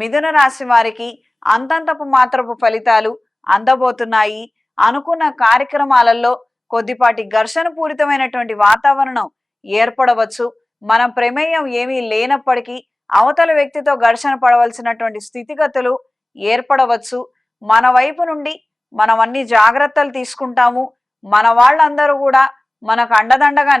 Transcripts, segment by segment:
మిథున రాశి వారికి అంతంతపు మాత్రపు ఫలితాలు అందబోతున్నాయి. అనుకున్న కార్యక్రమాలలో కొద్దిపాటి ఘర్షణ పూరితమైనటువంటి వాతావరణం ఏర్పడవచ్చు. మన ప్రమేయం ఏమీ లేనప్పటికీ అవతల వ్యక్తితో ఘర్షణ పడవలసినటువంటి స్థితిగతులు ఏర్పడవచ్చు. మన వైపు నుండి మనం అన్ని జాగ్రత్తలు తీసుకుంటాము. మన వాళ్ళందరూ కూడా మనకు అండదండగా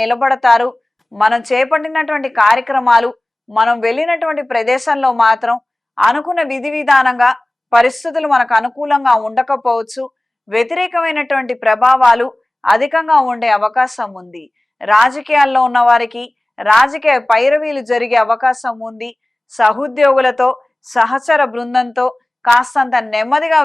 నిలబడతారు. మనం చేపట్టినటువంటి కార్యక్రమాలు మనం వెళ్ళినటువంటి ప్రదేశంలో మాత్రం అనుకున్న విధి విధానంగా పరిస్థితులు మనకు అనుకూలంగా ఉండకపోవచ్చు. వ్యతిరేకమైనటువంటి ప్రభావాలు అధికంగా ఉండే అవకాశం ఉంది. రాజకీయాల్లో ఉన్న వారికి రాజకీయ పైరవీలు జరిగే అవకాశం ఉంది. సహోద్యోగులతో సహచర బృందంతో కాస్తంత నెమ్మదిగా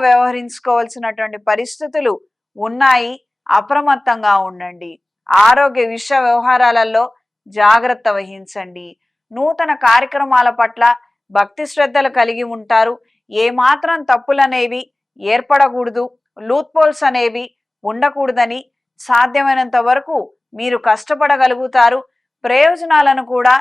వ్యవహరించుకోవాల్సినటువంటి పరిస్థితులు ఉన్నాయి. అప్రమత్తంగా ఉండండి. ఆరోగ్య విషయ వ్యవహారాలలో జాగ్రత్త వహించండి. నూతన కార్యక్రమాల పట్ల భక్తి శ్రద్ధలు కలిగి ఉంటారు. ఏమాత్రం తప్పులనేవి ఏర్పడకూడదు. లూత్పోల్స్ అనేవి ఉండకూడదని సాధ్యమైనంత వరకు మీరు కష్టపడగలుగుతారు. ప్రయోజనాలను కూడా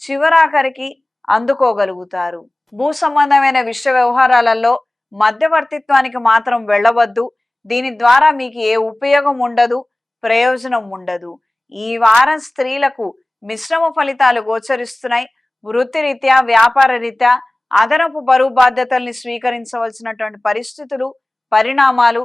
చివరాఖరికి అందుకోగలుగుతారు. భూ సంబంధమైన విషయ వ్యవహారాలలో మధ్యవర్తిత్వానికి మాత్రం వెళ్ళవద్దు. దీని ద్వారా మీకు ఏ ఉపయోగం ఉండదు ప్రయోజనం ఉండదు. ఈ వారం స్త్రీలకు మిశ్రమ ఫలితాలు గోచరిస్తున్నాయి. వృత్తిరీత్యా వ్యాపార రీత్యా అదనపు బరువు బాధ్యతల్ని స్వీకరించవలసినటువంటి పరిస్థితులు పరిణామాలు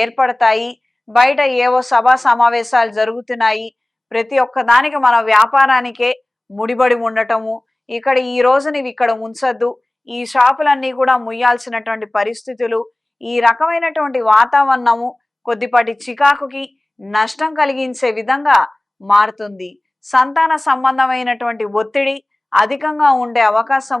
ఏర్పడతాయి. బయట ఏవో సభా సమావేశాలు జరుగుతున్నాయి. ప్రతి ఒక్కదానికి మన వ్యాపారానికే ముడిబడి ఉండటము. ఇక్కడ ఈ రోజు నీవు ఇక్కడ ఉంచద్దు. ఈ షాపులన్నీ కూడా ముయ్యాల్సినటువంటి పరిస్థితులు. ఈ రకమైనటువంటి వాతావరణము కొద్దిపాటి చికాకుకి నష్టం కలిగించే విధంగా మారుతుంది. సంతాన సంబంధమైనటువంటి ఒత్తిడి అధికంగా ఉండే అవకాశం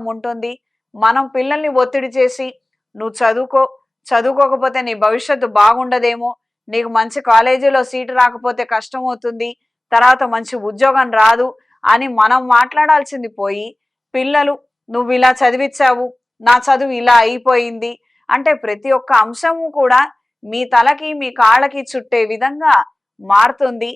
ఉంటుంది. మనం పిల్లల్ని ఒత్తిడి చేసి నువ్వు చదువుకో చదువుకోకపోతే నీ భవిష్యత్తు బాగుండదేమో నీకు మంచి కాలేజీలో సీటు రాకపోతే కష్టం అవుతుంది తర్వాత మంచి ఉద్యోగం రాదు అని మనం మాట్లాడాల్సింది పోయి పిల్లలు నువ్వు ఇలా చదివించావు నా చదువు ఇలా అయిపోయింది అంటే ప్రతి ఒక్క అంశము కూడా మీ తలకి మీ కాళ్ళకి చుట్టే విధంగా మారుతుంది.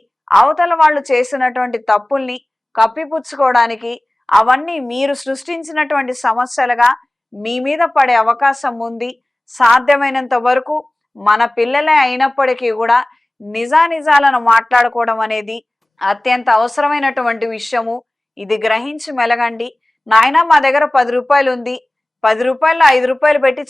అవతల వాళ్ళు చేసినటువంటి తప్పుల్ని కప్పిపుచ్చుకోవడానికి అవన్నీ మీరు సృష్టించినటువంటి సమస్యలుగా మీ మీద పడే అవకాశం ఉంది. సాధ్యమైనంత వరకు మన పిల్లలే అయినప్పటికీ కూడా నిజానిజాలను మాట్లాడుకోవడం అనేది అత్యంత అవసరమైనటువంటి విషయము. ఇది గ్రహించి మెలగండి. నాయన మా దగ్గర పది రూపాయలు ఉంది. పది రూపాయలు ఐదు రూపాయలు పెట్టి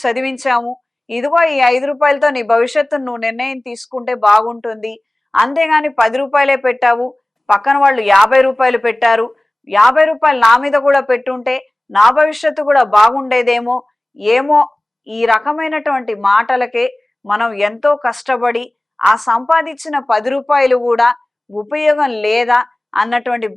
చదివించాము. ఇదిగో ఈ ఐదు రూపాయలతో నీ భవిష్యత్తును నువ్వు నిర్ణయం తీసుకుంటే బాగుంటుంది. అంతేగాని పది రూపాయలే పెట్టావు. పక్కన వాళ్ళు యాభై రూపాయలు పెట్టారు. యాభై రూపాయలు నా మీద కూడా పెట్టుంటే నా భవిష్యత్తు కూడా బాగుండేదేమో ఏమో ఈ రకమైనటువంటి మాటలకే మనం ఎంతో కష్టపడి ఆ సంపాదించిన పది రూపాయలు కూడా ఉపయోగం లేదా అన్నటువంటి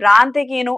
భ్రాంతికిను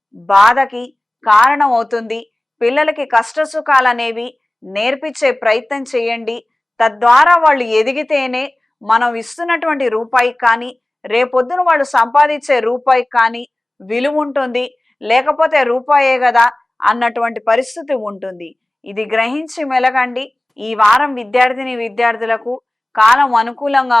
బాధకి కారణం అవుతుంది పిల్లలకి కష్ట సుఖాలనేవి నేర్పించే ప్రయత్నం చేయండి. తద్వారా వాళ్ళు ఎదిగితేనే మనం ఇస్తున్నటువంటి రూపాయి కానీ రేపొద్దున వాళ్ళు సంపాదించే రూపాయి కానీ విలువ ఉంటుంది. లేకపోతే రూపాయే కదా అన్నటువంటి పరిస్థితి ఉంటుంది. ఇది గ్రహించి మెలగండి. ఈ వారం విద్యార్థిని విద్యార్థులకు కాలం అనుకూలంగా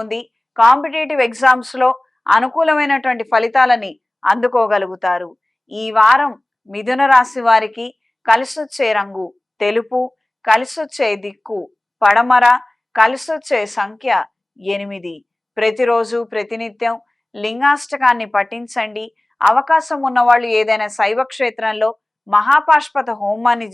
ఉంది. కాంపిటేటివ్ ఎగ్జామ్స్లో అనుకూలమైనటువంటి ఫలితాలని అందుకోగలుగుతారు. ఈ వారం మిథున రాశి వారికి కలిసొచ్చే రంగు తెలుపు కలిసొచ్చే దిక్కు పడమర కలిసొచ్చే సంఖ్య ఎనిమిది. ప్రతిరోజు ప్రతినిత్యం లింగాష్టకాన్ని పఠించండి. అవకాశం ఉన్నవాళ్ళు ఏదైనా శైవ క్షేత్రంలో మహాపాష్పత హోమాన్ని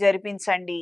జరిపించండి.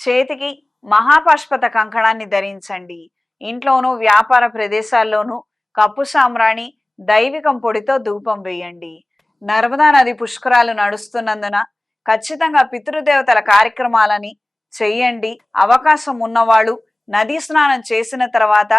చేతికి మహాపాష్పత కంకణాన్ని ధరించండి. ఇంట్లోనూ వ్యాపార ప్రదేశాల్లోనూ కప్పు సామ్రాణి దైవికం పొడితో ధూపం వేయండి. నర్మదా నది పుష్కరాలు నడుస్తున్నందున ఖచ్చితంగా పితృదేవతల కార్యక్రమాలని చెయ్యండి అవకాశం ఉన్నవాళ్ళు నదీ స్నానం చేసిన తర్వాత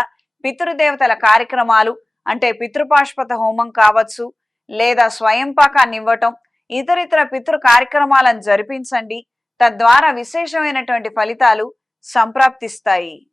పితృదేవతల కార్యక్రమాలు అంటే పితృపాష్పత హోమం కావచ్చు లేదా స్వయం పాకాన్ని ఇవ్వటం ఇతరితర పితృ కార్యక్రమాలను జరిపించండి తద్వారా విశేషమైనటువంటి ఫలితాలు సంప్రాప్తిస్తాయి.